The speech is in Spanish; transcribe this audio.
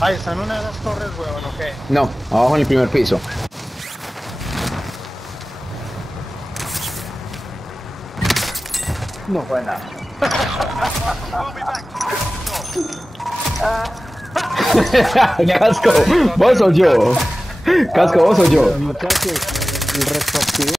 Ah, ¿está en una de las torres, weón, o qué? No, abajo en el primer piso. No fue nada. Casco, vos o yo. Casco, vos o yo.